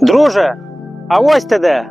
Друже, а ось ти де.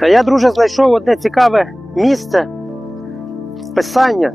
А я, друже, знайшов одне цікаве місце писання.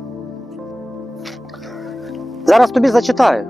Зараз тобі зачитаю.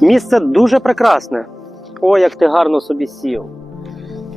Місце дуже прекрасне. О, як ти гарно собі сів.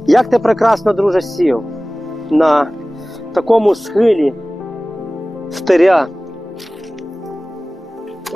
Як ти прекрасно, друже, сів на такому схилі стиря.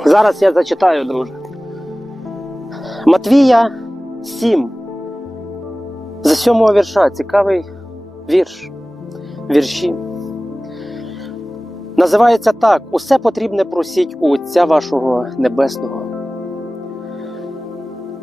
Зараз я зачитаю, друже. Матвія 7. За сьомого вірша цікавий вірш. Вірші. Називається так: Усе потрібне просіть у Отця вашого Небесного.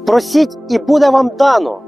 Просіть і буде вам дано.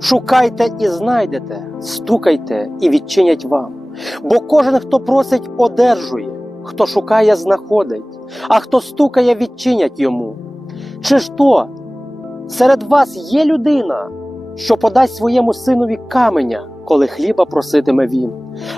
Шукайте і знайдете, стукайте і відчинять вам. Бо кожен, хто просить, одержує, хто шукає, знаходить, а хто стукає, відчинять йому. Чи ж то серед вас є людина, що подасть своєму синові каменя, коли хліба проситиме він,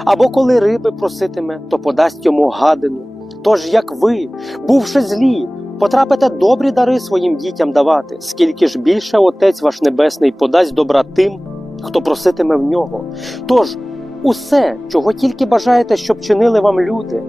або коли риби проситиме, то подасть йому гадину. Тож, як ви, бувши злі, потрапите добрі дари своїм дітям давати, скільки ж більше Отець ваш Небесний подасть добра тим, хто проситиме в нього. Тож, усе, чого тільки бажаєте, щоб чинили вам люди,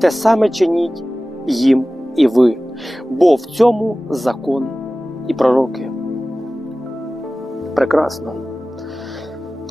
те саме чиніть їм і ви, бо в цьому закон і пророки. Прекрасно.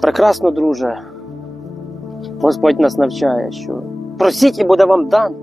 Прекрасно, друже. Господь нас навчає, що просіть і буде вам дано.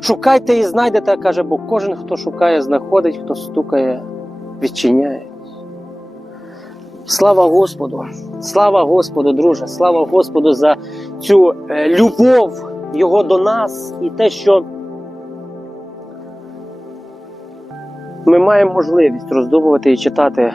Шукайте і знайдете, каже, бо кожен, хто шукає, знаходить, хто стукає, відчиняє. Слава Господу! Слава Господу, друже! Слава Господу за цю е, любов Його до нас і те, що ми маємо можливість роздумувати і читати.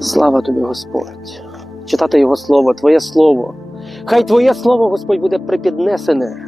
Слава тобі, Господь! Читати Його Слово, Твоє Слово. Хай Твоє Слово, Господь, буде припіднесене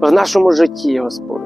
в нашому житті, Господь.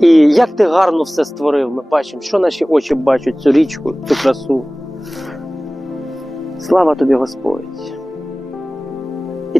І як ти гарно все створив, ми бачимо, що наші очі бачать цю річку, цю красу. Слава тобі, Господь.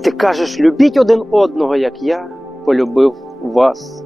Ти кажеш, любіть один одного, як я полюбив вас.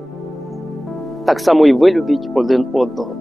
Так само і ви любіть один одного.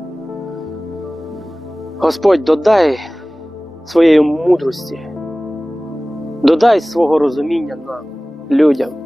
Господь, додай своєї мудрості, додай свого розуміння нам, людям.